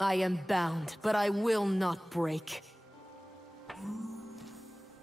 I am bound, but I will not break.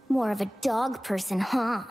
More of a dog person, huh?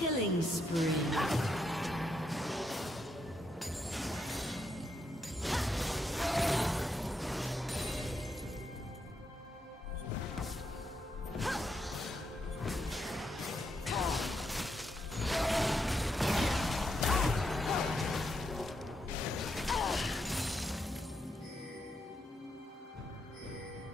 Killing spree.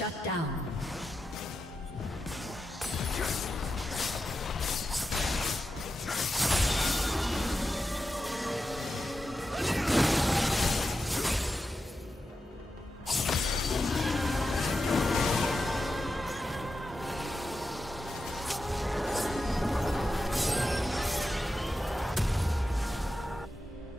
Shut down.